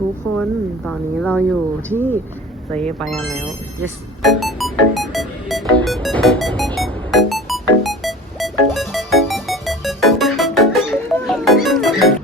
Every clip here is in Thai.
ทุกคนตอนนี้เราอยู่ที่เซไปกันแล้ว yes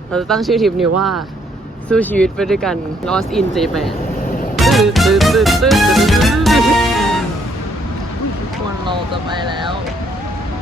เราจะตั้งชื่อทริปนี้ว่าสู้ชีวิตไปด้วยกัน Lost in Japan ตึ๊ดตึ๊ดตึ๊ดตึ๊ดตึ๊ดตึ๊ดตึ๊ดทุกคนเราจะไปแล้ว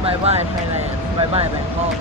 บายบายไทยแลนด์บายบายแบงคอก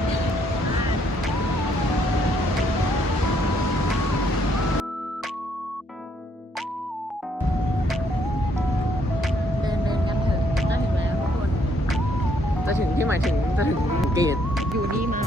จะถึงเกตอยู่นี่มา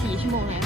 สี่ชั่วโมงแล้ว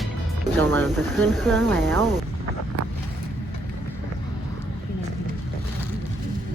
กำลังจะขึ้นเครื่องแล้ว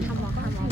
ทำล็อกทำล็อก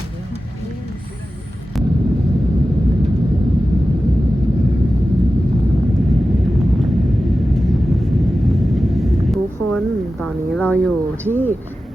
ทุกคนตอนนี้เราอยู่ที่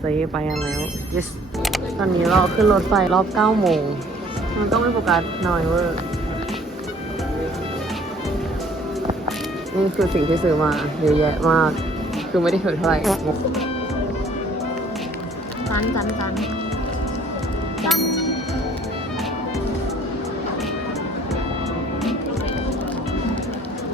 เซไปกันแล้ว yes ตอนนี้เราขึ้นรถไฟรอบ9โมง มันต้องไม่โฟกัสหน่อยเวอร์ นี่คือสิ่งที่ซื้อมาเยอะแยะมาก คือไม่ได้เถิดเท่าไหร่จันจันจันจัน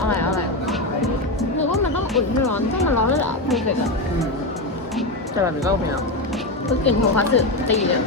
อร่อยอร่อยหรือว่ามันต้องอุ่นให้ร้อนถ้ามันร้อนเลยเหรอเพอร์เฟกต์อะอืมแต่แบบนี้ก็โอเคนะคือกลิ่นโทคัตสึตีเนี่ย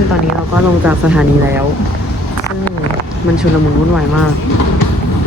คนตอนนี้เราก็ลงจากสถานีแล้วซึ่งมันชุลมุนวุ่นวายมาก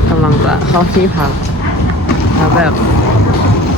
กำลังจะเข้าที่พักแล้วแบบ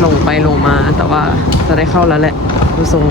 ลงไปลงมา แต่ว่าจะได้เข้าแล้วแหละดูทรง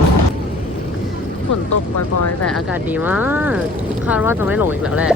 ฝนตกปล่อยๆ แต่อากาศดีมาก คาดว่าจะไม่หลงอีกแล้วแหละ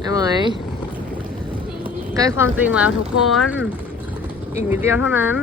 ไอ้เหมยใกล้ความจริงแล้วทุกคน อีกนิดเดียวเท่านั้น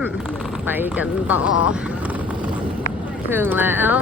ไปกันต่อ ถึงแล้ว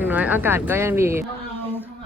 อย่างน้อยอากาศก็ยังดี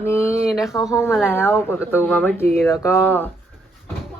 นี่ได้เข้าห้องมาแล้วเปิดประตูมาเมื่อกี้แล้วก็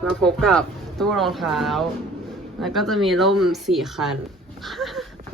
มาพบกับตู้รองเท้า แล้วก็จะมีร่มสี่คัน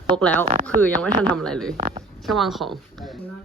ตกแล้วคือยังไม่ทันทำอะไรเลย แค่วางของ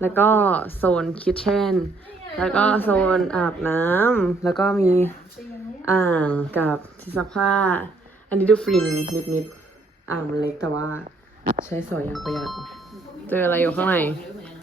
แล้วก็โซนคิทเช่น แล้วก็โซนอาบน้ำแล้วก็มีอ่างกับที่ซักผ้า อันนี้ดูฟรินนิดๆอ่างมันเล็กแต่ว่าใช้สอยอย่างประหยัดเจออะไรอยู่ข้างใน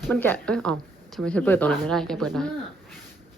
มันแกะ เอ้ยอ๋อทำไมฉันเปิดตรงนั้นไม่ได้ แกเปิดได้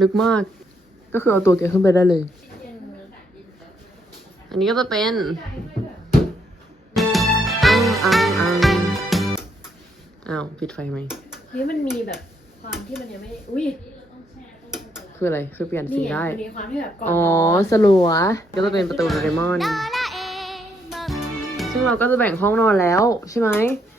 ลึกมาก ก็คือเอาตัวแกขึ้นไปได้เลย อันนี้ก็จะเป็นอ้าวอ้าวอ้าวอ้าวปิดไฟไหมเฮ้ยมันมีแบบความที่มันยังไม่ อุ้ยคืออะไร คือเปลี่ยนสีนี่ได้มันมีความที่แบบก่อนอ๋อ สลัว ก็จะเป็นประตูโดเรมอน ซึ่งเราก็จะแบ่งห้องนอนแล้วใช่ไหม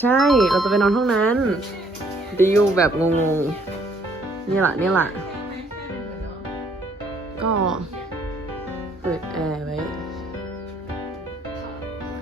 ใช่ เราจะไปนอนห้องนั้น ดิวแบบงงๆ นี่แหละนี่แหละก็เปิดแอร์ไว้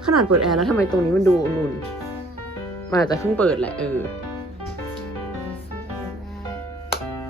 ขนาดเปิดแอร์แล้วทำไมตรงนี้มันดูอุ่นๆมันอาจจะเพิ่งเปิดแหละเออ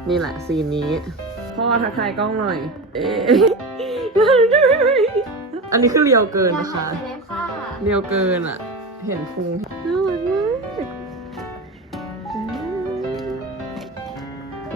นี่แหละซีนนี้ พ่อทักทายกล้องหน่อย เอ๊ะอันนี้คือเรียวเกินนะคะแล้วค่ะเรียวเกินอะ เห็นพุง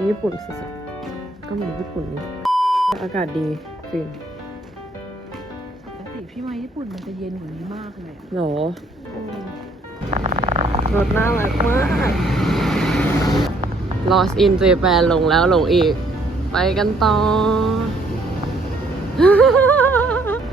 ญี่ปุ่นสุดๆก็เหมือนญี่ปุ่นนี่อากาศดีฟินปกติพี่มาญี่ปุ่นมันจะเย็นกว่านี้มากเลยหรอรถน่ารักมาก Lost in Japan ลงแล้วลงอีก ไปกันต่อ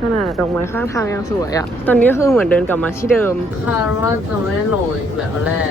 ขนาดดอกไม้ข้างทางยังสวยอะ ตอนนี้คือเหมือนเดินกลับมาที่เดิมคาดว่าจะไม่ลงอีกแล้วแหละ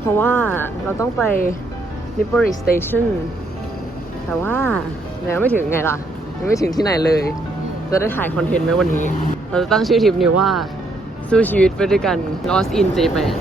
เพราะว่าเราต้องไป นิปปอรี่สเตชันแต่ว่าแล้วไม่ถึงไงล่ะ ยังไม่ถึงที่ไหนเลย จะได้ถ่ายคอนเทนต์ไหมวันนี้ เราจะตั้งชื่อทริปนี้ว่า สู้ชีวิตไปด้วยกัน Lost in Japan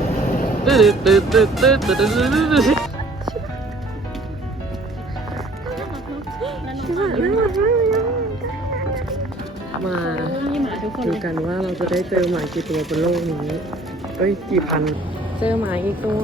มาดูกันว่าเราจะได้เจอหมากี่ตัวบนโลกนี้ เอ้ย กี่พัน เจอหมาอีกตัว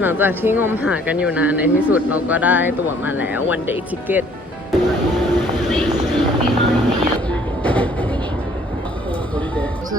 หลังจากที่งมหากันอยู่นานในที่สุดเราก็ได้ตั๋วมาแล้ว one day ticket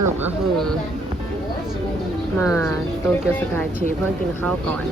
รุปก็คือมาโตเกียวสกายทีเพื่อกินข้าวก่อน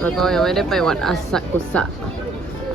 แล้วก็ยังไม่ได้ไปวัดอาสกุสะ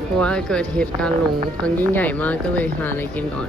เพราะว่าเกิดเหตุการณ์ลงครั้งยิ่งใหญ่มากก็เลยหาอะไรกินก่อน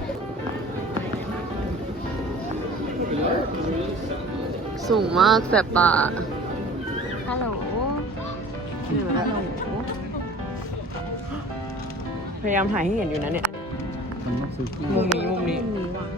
สูงมากแสบตาฮัลโหล พยายามถ่ายให้เห็นอยู่นะเนี่ย มันต้องซื้อที่มุมนี้มุมนี้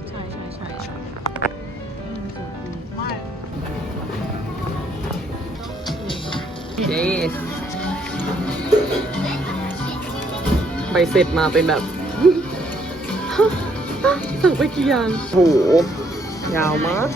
ใช่ใช่ใช่ใช่เย้ใบเสร็จมาเป็นแบบ สั่งไปกี่อย่างโหยาวมาก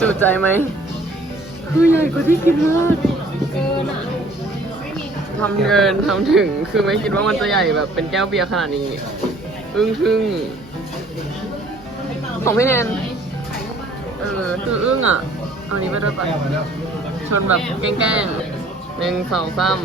จุใจไหมคือใหญ่กว่าที่คิดมากเกินอะทำเกินทำถึงคือไม่คิดว่ามันจะใหญ่แบบเป็นแก้วเบียร์ขนาดนี้อึ้งทึ่งของพี่แนนเออคืออึ้งอะเอาอันนี้ไปด้วยไปะชนแบบแกล้งๆหนึ่งสองสาม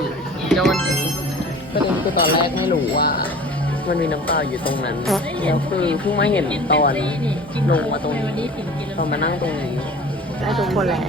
โยนประเด็นคือตอนแรกไม่รู้ว่า มันมีน้ำเปล่าอยู่ตรงนั้นแล้วคือเพิ่งมาเห็นตอนลงมาตรงนี้ตอนมานั่งตรงนี้ ได้ทุกคนแล้ว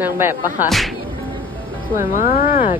นางแบบปะคะ สวยมาก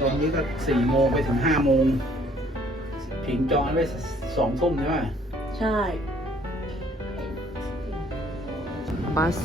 ตอนนี้ก็สี่โมงไปถึงห้าโมงผิงจองไว้สองทุ่มใช่ไหม ใช่ บัส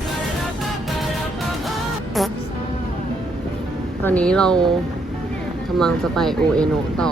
ตอนนี้เรากำลังจะไปโอเอโนะต่อ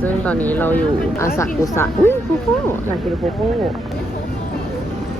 ซึ่งตอนนี้เราอยู่อาซากุสะอุ้ยโคโค่อยากกินโคโค่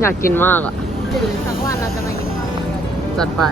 อยากกินมากอะถึงสักวันเราจะมากินข้าวที่จัดไป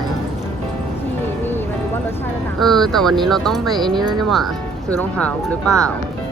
นี่มาดูว่ารสชาติจะต่างเออ แต่วันนี้เราต้องไปไอ้นี่ด้วยนี่หว่า ซื้อรองเท้าหรือเปล่า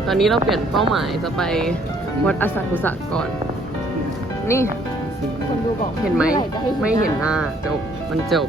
ตอนนี้เราเปลี่ยนเป้าหมายจะไป วัดอาซากุสะก่อน นี่คนดูบอกเห็นไหมอร่จะไม่เห็นหน้าจบ มันจบ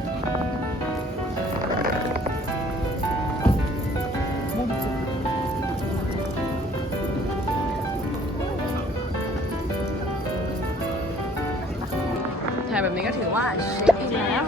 ถ่ายแบบนี้ก็ถือว่าเช็คอินแล้ว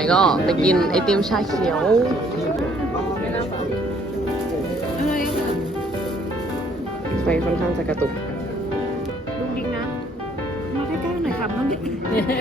อไปก็ไปกินไอติมชาเขียวอะไรอะไฟค่อนข้างจะกระตุกลุงดิงนะ มาใกล้ๆหน่อยครับน้องดิง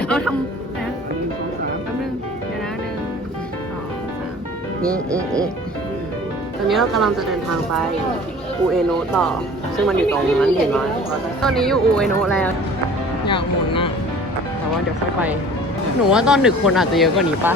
เอาทำนะแป๊บนึงเดี๋ยวนะหนึ่งสองสามอืมอืมอืมตอนนี้เรากำลังจะเดินทางไปอูเอโนะต่อ ซึ่งมันอยู่ตรงนั้นเห็นไหมตอนนี้อยู่อูเอโนะแล้ว อยากหมุนอะแต่ว่าเดี๋ยวค่อยไป หนูว่าตอนดึกคนอาจจะเยอะกว่านี้ปะ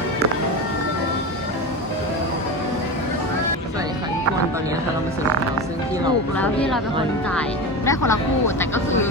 สวัสดีค่ะทุกคนตอนนี้นะคะเรามาซื้อรองเท้าซึ่งที่เราถูกแล้วที่เราเป็นคนจ่าย ได้คนละคู่แต่ก็คือ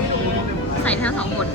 ใส่ทั้งสองคน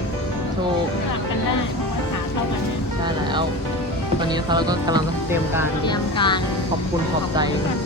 ถูกกันได้ขาเท่ากันใช่แล้วตอนนี้นะคะเราก็กำลังจะเตรียมการเตรียมการขอบคุณขอบใจ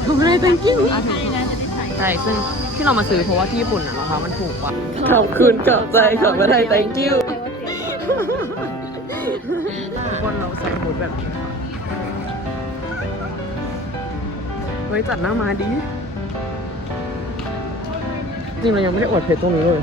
ขอบคุณอะไร thank you เอาถึงน่าจะได้ใส่ใช่ซึ่งที่เรามาซื้อเพราะว่าที่ญี่ปุ่นอะราคามันถูกกว่าขอบคุณขอบใจขอบพระไทย thank you ดแบบนี้ค่ะเฮ้ยจัดหน้ามาดี จริงเรายังไม่ได้อวดเพจตรงนี้เลย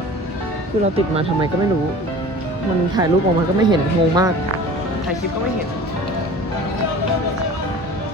คือเราติดมาทำไมก็ไม่รู้ มันถ่ายรูปออกมาก็ไม่เห็นงงมากถ่ายคลิปก็ไม่เห็น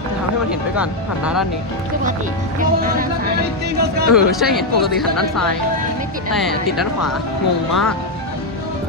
จะทำให้มันเห็นไปก่อนหันหน้าด้านนี้ คือปกติเก็บหน้าด้านซ้ายเออ ใช่เห็นปกติหันด้านซ้าย ไม่ติดแต่ติดด้านขวางงมาก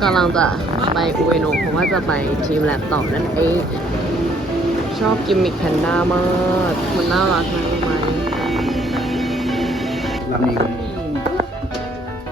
กำลังจะไปอุเอโนะเพราะว่าจะไปทีมแลบต่อนั่นเองชอบกิมมิคแพนด้ามาก มันน่ารักนะรู้ไหมลำนี้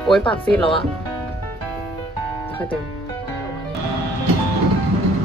โอ๊ยปากซีดแล้วอะค่อยเต็ม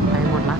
ไปหมดละ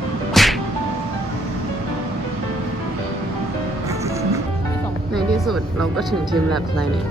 ในที่สุดเราก็ถึงทีมแลบไซเน็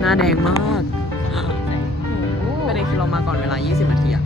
หน้าแดงมาก มาก่อนเวลา 20 นาทีอะ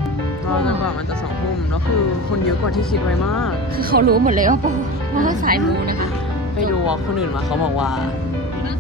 รอจนกว่ามันจะสองทุ่มแล้วคือคนเยอะกว่าที่คิดไว้มาก คือเขารู้หมดเลยว่าโปว่าสายมูนะคะไปดูว่าคนอื่นมาเขาบอกว่า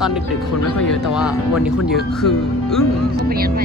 ตอนดึกๆคนไม่ค่อยเยอะแต่ว่าวันนี้คนเยอะคือ อึ้งเป็นยังไง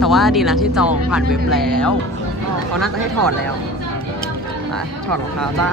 แต่ว่าดีนะที่จองผ่านเว็บแล้วเขาน่าจะให้ถอดแล้วไปถอดรองเท้าจ้า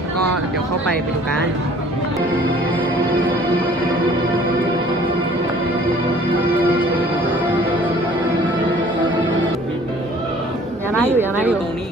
แล้วก็เดี๋ยวเข้าไปไปดูกัน ยังได้อยู่ยังได้อยู่ตรงนี้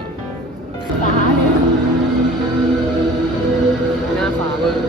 ฟ้าเนี่ยหน้าฟ้าเบอร์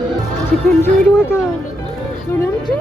ที่เป็นช่วยด้วยกันดูน้ำจริง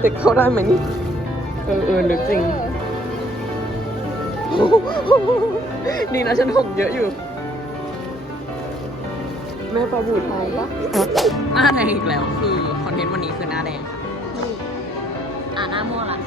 แต่เข้าได้ไหมนี่เออเออลึกจริง ดีนะฉันหกเยอะอยู่ แม่ปลาบูดทองปะหน้าแดงอีกแล้วคือคอนเทนต์วันนี้คือหน้าแดงค่ะ อ่าหน้าม่วงละ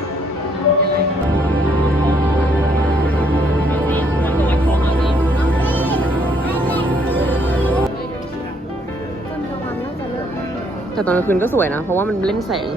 แต่ตอนกลางคืนก็สวยนะ เพราะว่ามันเล่นแสง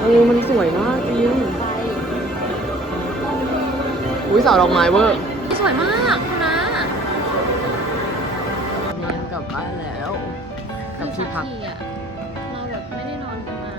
เออ มันสวยมากจริงอุ้ยเสาดอกไม้เวอร์ สวยมากคุณนะเนียนกลับบ้านแล้ว กลับที่พักอะเราแบบไม่ได้นอนกันมา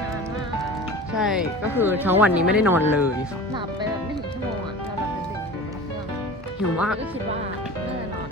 นานมาก ใช่ ก็คือทั้งวันนี้ไม่ได้นอนเลยค่ะหลับ หิวมากก็คิดว่าน่าจะนอน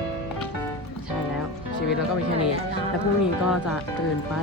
ใช่แล้วชีวิตเราก็มีแค่นี้ แล้วพรุ่งนี้ก็จะตื่นไป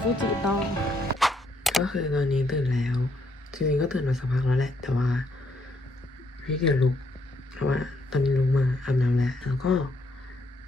ฟูจิต่อก็คือตอนนี้ตื่นแล้วจริงๆก็ตื่นมาสักพักแล้วแหละ แต่ว่าพี่เกียจลุก เพราะว่าตอนนี้ลุกมาอาบน้ำแล้ว แล้วก็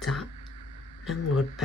จะนั่งรถไป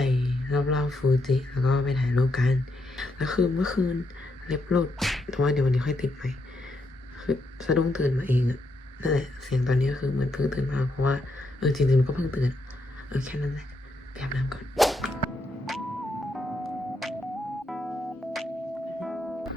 รอบๆฟูจิ แล้วก็ไปถ่ายรูปกัน แล้วคือเมื่อคืนเล็บหลุดแต่ว่าเดี๋ยววันนี้ค่อยติดใหม่คือสะดุ้งตื่นมาเองอะ นั่นแหละเสียงตอนนี้ก็คือเหมือนเพิ่งตื่นมาเพราะว่าเออจริงๆมันก็เพิ่งตื่นเออแค่นั้นแหละไปอาบน้ำก่อน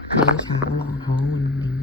เช้าเช้าลองท้องวันนี้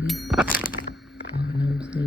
ออกน้ำสื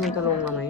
มันจะลงมาไหม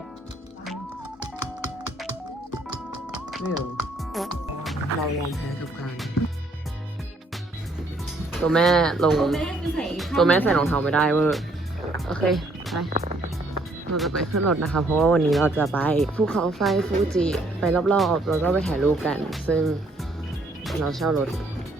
ไม่ลงเรายอมแพ้กับการตัวแม่ลง ตัวแม่ใส่รองเท้าไม่ได้เวอร์โอเค ไป เราจะไปขึ้นรถนะคะ เพราะว่าวันนี้เราจะไปภูเขาไฟฟูจิไปรอบๆ แล้วก็ไปถ่ายรูปกัน ซึ่งเราเช่ารถ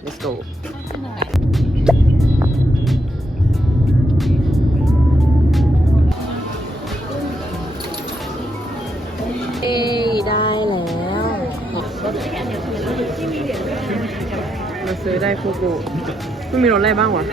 let's go ซื้อได้ฟูกุมันมีรถอะไรบ้างวะ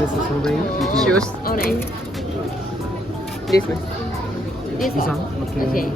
This is strawberry. shoes เอาไหน this ไหม this This one? Okay. Okay.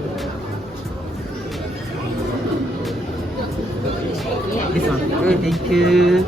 This one. Mm. Thank you.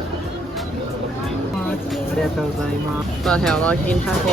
ありがとうございます。 ต่อแถวรอกินทาโก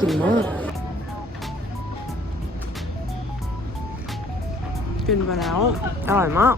กินมากกินไปแล้ว อร่อยมาก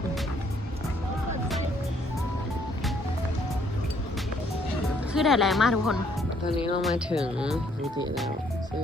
คือแดดแรงมากทุกคน ตอนนี้เรามาถึงฟูจิแล้ว ซึ่ง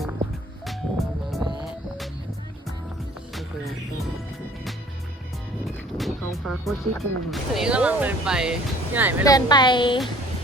เรามาแวะไม่เป็นไรท้องฟ้าโคตรชิคเลยตอนนี้กำลังเดินไปที่ไหนไม่รู้เดินไป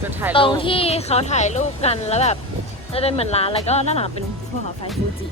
จะถ่ายตรรูงปที่เขาถ่ายรูปกันแล้วแบบ จะเป็นเหมือนร้านแล้วก็ด้านหลังเป็นภูเขาไฟฟูจิ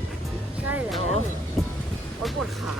ใช่แล้วโอ๊ยปวดขา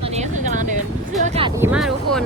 ตอนนี้ก็คือกำลังเดินคืออากาศดีมากทุกคน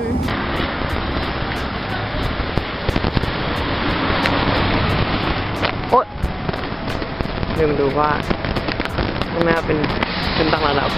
โอ๊ยลืมดูว่าข้างหน้าเป็นเป็นต่างระดับ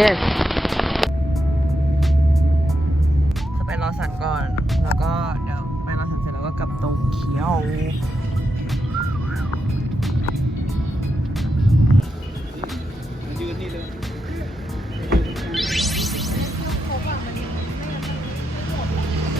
yes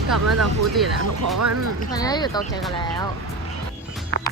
กลับมาจากฟูจิแล้วทุกคนตอนนี้อยู่โตเกียวกันแล้ว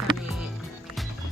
ตอนนี้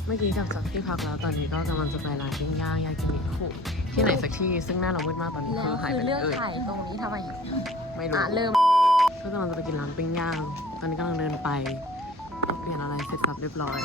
เมื่อกี้กลับจากที่พักแล้วตอนนี้ก็กำลังจะไปร้านปิ้งย่างยากินิคุที่ไหนสักที่ซึ่งหน้าเรามืดมากตอนนี้คือหายไปอไหนเลือกเอ่ยตรงนี้ทำไมไม่รู้อะเริ่มก็กำลังจะไปกินร้านปิ้งย่าง ตอนนี้กำลังเดินไปเปลี่ยนอะไรเสร็จสับเรียบร้อย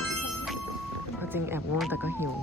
ก็จริงแอบง่วงแต่ก็หิว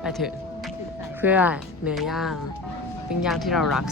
ไปเถอะเพื่อเนื้อย่าง ปิ้งย่างที่เรารัก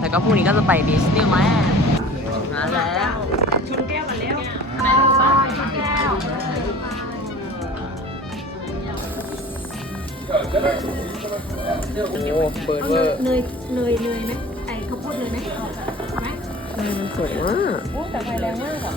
แล้วก็พรุ่งนี้ก็จะไปดิสนีย์แลนด์มาแล้วชนแก้วกันแล้วแม่ลูกบ้านชนแก้วโอ้เบิร์ดเวอร์เนยเนยเนยไหมไอ้ข้าวโพดเนยไหมไหมมันสวยมากโอ้แต่ไฟแรงมากอะ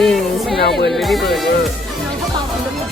จริงสเนลเบิร์ดไม่ได้เบิร์ดเวอร์เนยข้าวเปล่ามันด้วย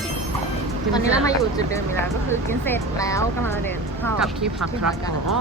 ตอนนี้เรามาอยู่จุดเดิมอีกแล้วก็คือกินเสร็จแล้วกำลังจะเดินเข้ากับที่พักครับอ๋อ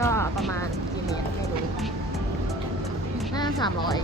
ก็ประมาณกี่เมตรไม่รู้น่าสามร้อย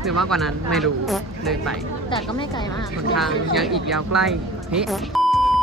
หรือมากกว่านั้นไม่รู้เดินไปแต่ก็ไม่ไกลมากหนทางยังอีกยาวใกล้เฮ้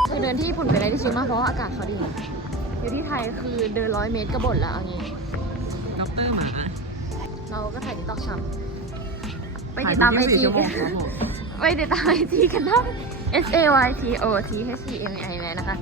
คือเดินที่ญี่ปุ่นไปได้ที่ชิมากเพราะว่าอากาศเขาดีอยู่ที่ไทยคือเดินร้อยเมตรก็บ่นแล้วเอางี้ด็อกเตอร์หมา เราก็ถ่ายติ๊กต็อกช้ำไปติดตามไอถ่ยจี24ชั่วโมงครับผมไปติดตามไอจีกันได้ S A Y T O T H E M I นะคะ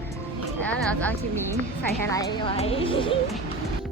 แล้วเดี๋ยวจะเอาคลิปนี้ใส่ไฮไลท์ไว้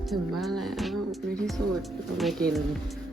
ถึงบ้านแล้วในที่สุดต้องไปกิน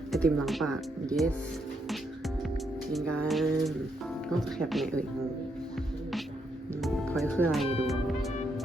ไอติมล้างปาก yes กินกันต้องแคปในเอ่ยงงอืมพอยคืออะไรดู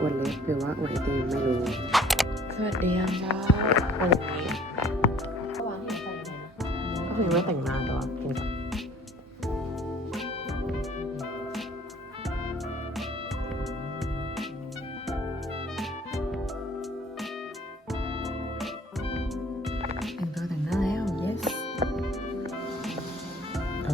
อวดเล็บหรือว่าอวดไอติมไม่รู้ สวัสดีค่ะวันนี้ก็คือไม่แต่งหน้าแต่ว่ากินก่อ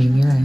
อมานี้เลย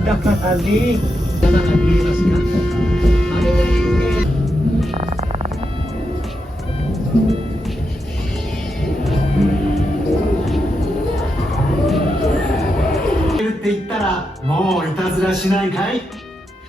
時間だからね。中に入れますが。って言ったらもういたずらしないかい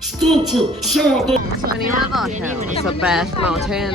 ストップショート อันนี้มาต่อแถว Splash Mountain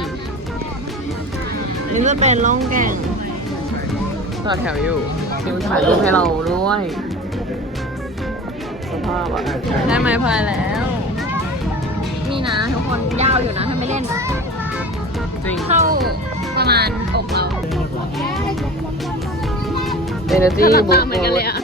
อันนี้จะเป็นล่องแก่งต่อแถวอยู่มีถ่ายรูปให้เราด้วย ส ภาพอะได้ไม้พายแล้ว นี่นะทุกคนยาวอยู่นะถ้าไม่เล่น จริง เข้าประมาณอกเรา Energy ถ้าบุ๊ตามเหมือนกันเลยอะ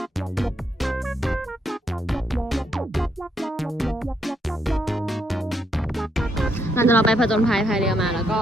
หลังจากเราไปผจญภัยพายเรือมาแล้วก็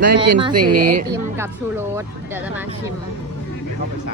ได้กินสิ่งนี้แวะมาซื้อไอติมกับชูโรสเดี๋ยวจะมาชิม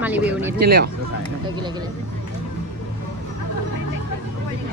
มารีวิวนิดนึงกินเลยเหรอเดี๋ยวกินเลยกินเลย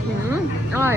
อืมอร่อย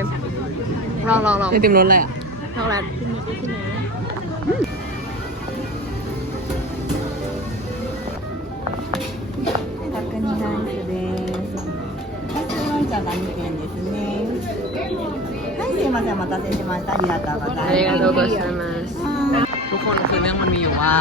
ลองลองลอง ไอติมรสอะไรอ่ะ ช็อกโกแลต 角煮ライスです。はい、ワンちゃん何県ですね。はい、すいません、お待たせしました。ありがとうござ ありいます。がとうございますทุกคนคือเรื่องมันมีอยู่ว่า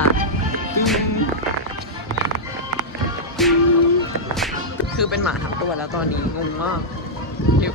คือเป็นหมาทั้งตัวแล้วตอนนี้งงมากเดี๋ยว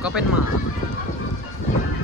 ก็เป็นหมา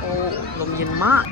โอ้ลมเย็นมาก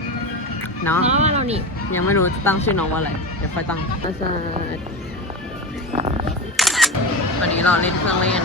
เนาะเพราะว่าเรานี่ยังไม่รู้จะตั้งชื่อน้องว่าอะไร เดี๋ยวค่อยตั้งอาจารย์วันนี้เราเล่นเครื่องเล่น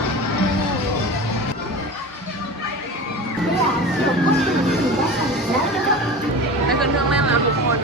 ได้ขึ้นเครื่องเล่นแล้วทุกคน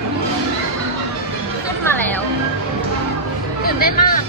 ขึ้นมาแล้ว ตื่นเต้นมาก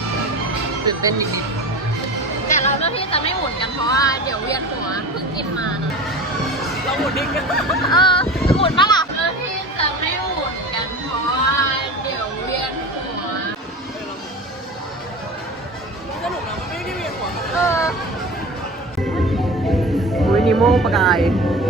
ตื่นเต้นนิดแต่เราเลื อที่จะไม่หมุนกันเพราะว่าเดี๋ยวเวียนหัวเพิ่งกินมาเนาะเราหมุนดิ้งกันเออหมุนมาหลับเลือที่จะไม่หมุนกันเพราะว่าเดี๋ยวเวียนหัว สนุกนะไม่ได้เวียนหัวกันเอออุ้ยนิโม่ประกาย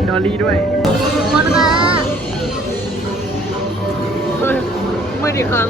ดอลลี่ด้วยหมดมาเฮ้ยไม่ดีครั้ง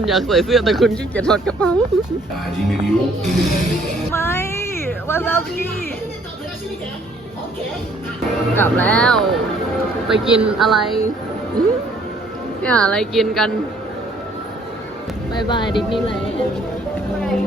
คุณอยากใส่เสื้อแต่คุณขี้เกียจถอดกระเป๋า ไม่วาซาบิกลับแล้ว ไปกินอะไรอื้อเนี่ยอะไรกินกันบายบายดิสนีย์แลนด์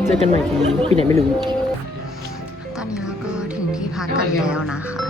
เจอกันใหม่ทีพี่ไหนไม่รู้ ตอนนี้เราก็ถึงที่พักกันแล้วนะคะทำ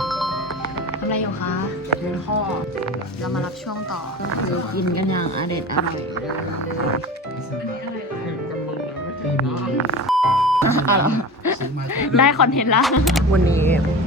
อะไรอยู่คะเดินข้อ เรามารับช่วงต่อคือกินกันอย่างอเด็ดอร่อยอ้าวเหรอได้คอนเทนต์ละ วันนี้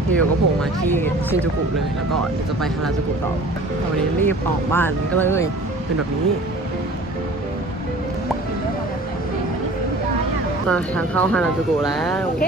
ฮิวก็โผล่มาที่ซินจูกุเลย แล้วก็เดี๋ยวจะไปฮาราจูกุต่อแต่วันนี้รีบออกบ้านก็เลยเป็นแบบนี้มาทางเข้าฮาราจูกุแล้วโอเค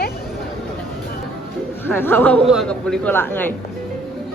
ถ่ายภาพว่าพวกกับบุริโกระไง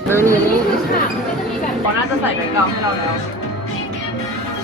เรื่องนี้เขาน่าจะใส่แบ็คกราวด์ให้เราแล้ว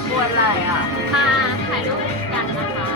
ควรอะไรอะมาถ่ายรูปกันนะคะ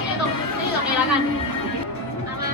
ที่ตรงที่ตรงนี้แล้วกันเอามา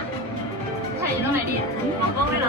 ถ่ายตรงไหนดีมองกล้องเลยเหร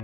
อ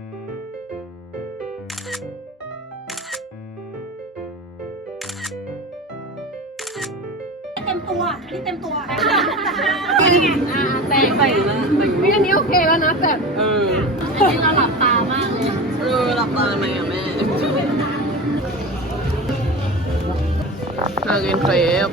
แล้วแต่งไม่อันนี้โอเคแล้วนะแบบเอออันนี้เราหลับตามากเลยเออหลับตาไหมอะแม่นากินเครป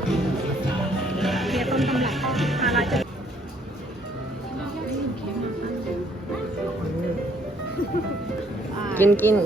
กินกิน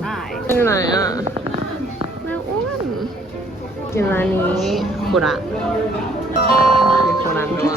กินไหนอะแม่อ้วนกินร้านนี้คุระ โคนันด้วยว่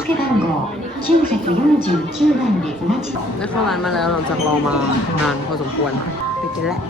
ได้เข้าร้านมาแล้วหลังจากรอมานานพอสมควรไปกินแหละ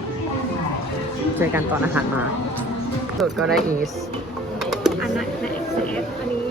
เจอกันตอนอาหารมาสุดก็ได้อีสอันนั้นใน X S อันนี้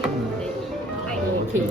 ไอขิง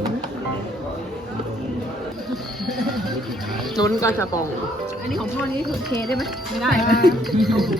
นุ้นก็จะปอง อันนี้ของพ่อนี่คือเคได้ไหมไม่ได้ไม่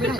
ได้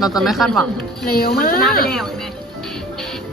เราจะไม่คาดหวังเร็วมากชนะไปแล้วเห็นไหม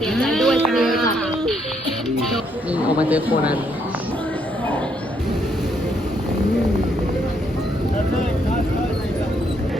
สียใจด้วยจ้านี่ออกมาเจอโคนัน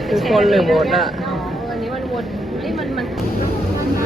คือคนหรือมดอะอันนี้มันวนนี่มันมัน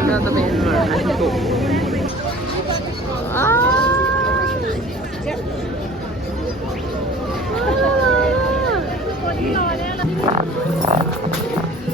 น่าจะเป็นหมาที่ถูกอ้าว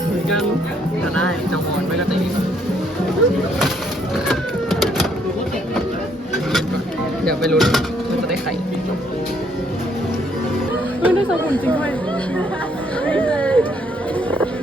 เหมือนกันจะได้จังหวอนไม่ก็ตี ดี๋ยวไปลุ้นว่าจะได้ไข่เฮ้ยได้ทรงหุ่นจริงด้วย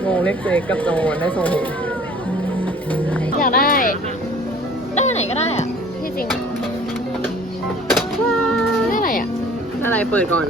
งงเล็กเจกับจังหวอนได้ทรงหุ่นอยากได้ ได้ไหนก็ได้อะที่จริงได้อะไรอะอะไรเปิดก่อน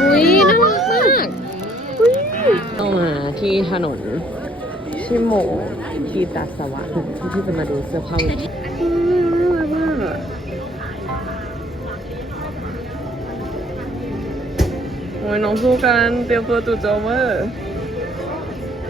อุ้ยน่ารักมากเข้ามาที่ถนนชิโมคีตาสวะที่จะมาดูเสื้อผ้า อ้ยน้องสู้กันเตรียมตัวตู่โจมเวอร์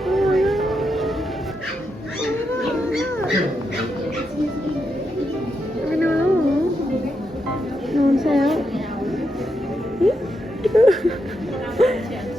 โอ้ยไปนอนแล้วเหรอนอนแล้ว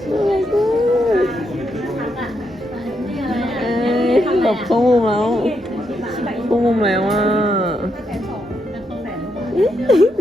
โอ้ยกูเอ้ยแบบเข้ามุมแล้วเข้ามุมแล้วอะ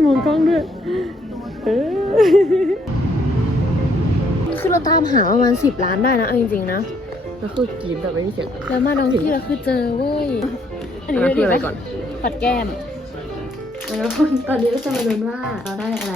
มองกล้องด้วยเออ เตามหาประมาณสิบล้านได้นะเอาจริงๆนะแล้วคือกินแต่ไม่ได้เสียงแล้วมาดองที่เราคือเจอเว้ย อันนี้คืออะไรก่อน ปัดแก้มแล้วตอนนี้ก็จะมาดูว่าเราได้อะไร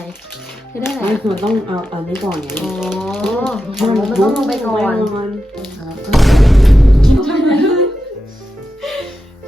จะได้อะไรม่คือต้องเอาอันนี้ก่อนไงอ๋อมันต้องลงไปก่อน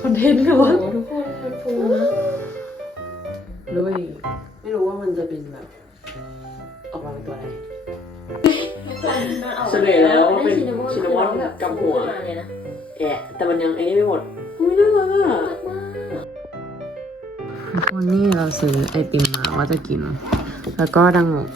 คอนเทนต์เลยวะทุกคนมันฟูนะรู้ไม่รู้ว่ามันจะเป็นแบบออกมาเป็นตัวอะไร เฉลยแล้วว่าเป็นชินนามอนกับหัวเลยนะแอะแต่มันยังไอ้นี่ไม่หมดอุ้ยน่ารักอะทุกคนนี่เราซื้อไอติมมาว่าจะกิน แล้วก็ดังหก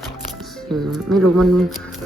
ซื้อไม่รู้มัน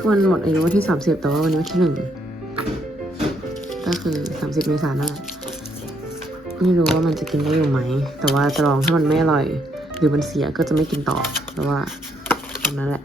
มันหมดอายุวันที่สามสิบแต่ว่าวันนี้วันที่หนึ่งก็คือสามสิบเมษายนนั่นแหละไม่รู้ว่ามันจะกินได้อยู่ไหม แต่ว่าจะลองถ้ามันไม่อร่อย หรือมันเสียก็จะไม่กินต่อเพราะว่าตอนนั้นแหละ